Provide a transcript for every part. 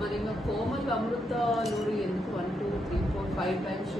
మరి కోమల్ అమృత నూరి ఎందుకు one two three four five times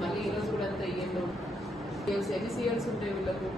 మళ్ళీ ఈ రోజు కూడా అంతా ఇయ్యంలో ఎన్ని సిఎల్స్ ఉంటాయి వీళ్ళకు.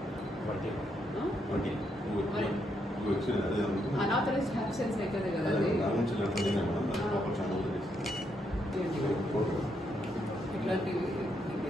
అనాథరైజ్డ్ అబ్సెన్స్ అవుతుంది కదా ఇట్లాంటివి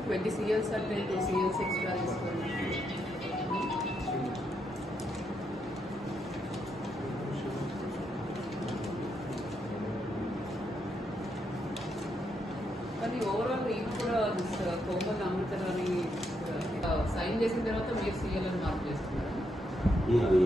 ట్వంటీ సిఎల్స్ అంటే టూ సిఎల్స్ ఎక్స్ట్రా తీసుకోండి కానీ ఓవరాల్ ఈయన కూడా కోమల్ అమృతరాని సైన్ చేసిన తర్వాత మీరు సీఎల్ అని మార్క్ చేస్తున్నారు అది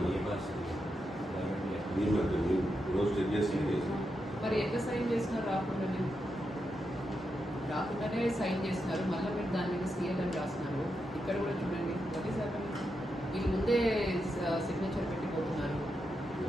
మీ మధ్య మీరు రోజు రాకుండానే సైన్ చేస్తున్నారు. మళ్ళీ మీరు దాని మీద సీఎల్ అని రాస్తున్నారు. ఇక్కడ కూడా చూడండి. అదే సార్ వీళ్ళు ముందే సిగ్నేచర్ పెట్టిపోతున్నారు.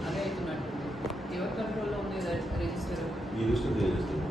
అదే అవుతున్నట్టుంది ఎవరి కంట్రోల్లో ఉంది రిజిస్టర్ చేస్తాను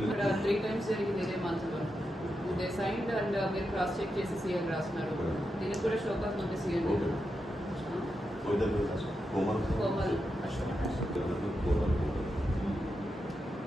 ఇక్కడ త్రీ టైమ్స్ జరిగింది ఇదే మంత్లో దే సైన్డ్ అండ్ మీరు క్రాస్ చెక్ చేసి సీఎల్ రాస్తున్నారు. దీనికి కూడా షోకాస్ నోటీస్ ఇవ్వండి Komal Komal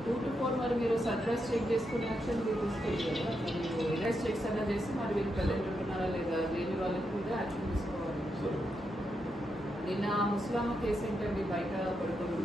two to four మరి మీరు సర్ప్రైజ్ చెక్ చేసుకునే యాక్షన్ మీరు తీసుకోవాలి కదా మీరు చెక్స్ అన్నా చేసి మరి వీళ్ళు ప్రజెంట్ ఉంటున్నారా లేదా లేని వాళ్ళకి మీద యాక్షన్ తీసుకోవాలి. నిన్న ముస్లామా కేసు ఏంటండి? బయట పడుకొని